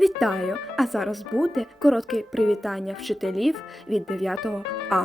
Вітаю! А зараз буде коротке привітання вчителів від 9 А.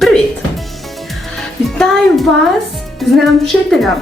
Привіт! Вітаю вас з Днем вчителя!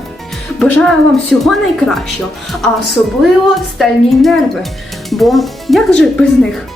Бажаю вам всього найкращого, а особливо стальні нерви. Бо як же без них?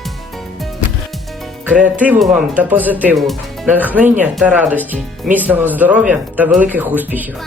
Креативу вам та позитиву, натхнення та радості, міцного здоров'я та великих успіхів.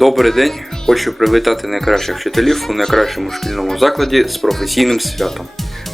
Добрий день! Хочу привітати найкращих вчителів у найкращому шкільному закладі з професійним святом.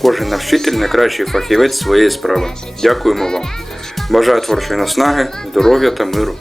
Кожен наш вчитель найкращий фахівець своєї справи. Дякуємо вам. Бажаю творчої наснаги, здоров'я та миру.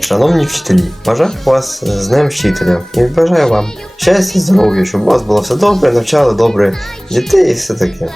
Шановні вчителі, бажаю вас з Днем вчителя і бажаю вам щастя, здоров'я, щоб у вас було все добре, навчали добре дітей і все таке.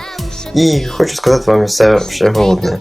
І хочу сказати вам все ще головне.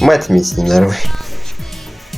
Майте міцні нерви.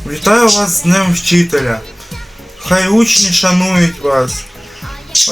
Вітаю вас з Днем Вчителя. Хай учні шанують вас,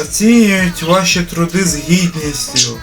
оцінюють ваші труди з гідністю.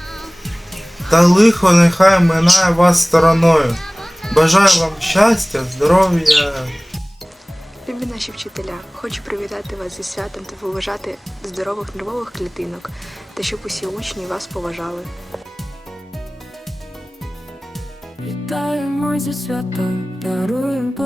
Та лихо нехай минає вас стороною. Бажаю вам щастя, здоров'я. Любі наші вчителя, хочу привітати вас зі святом та побажати здорових нервових клітинок та щоб усі учні вас поважали. Вітаємо зі святом,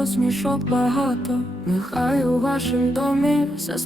посмішок багато. Нехай у вашому домі все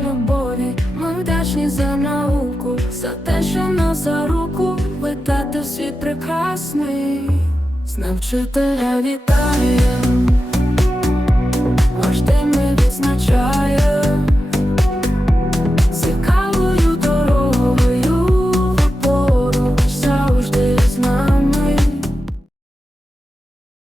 любові. Ми вдячні за науку, за те, що нас за руку в світ прекрасний. З навчителя вітаєм,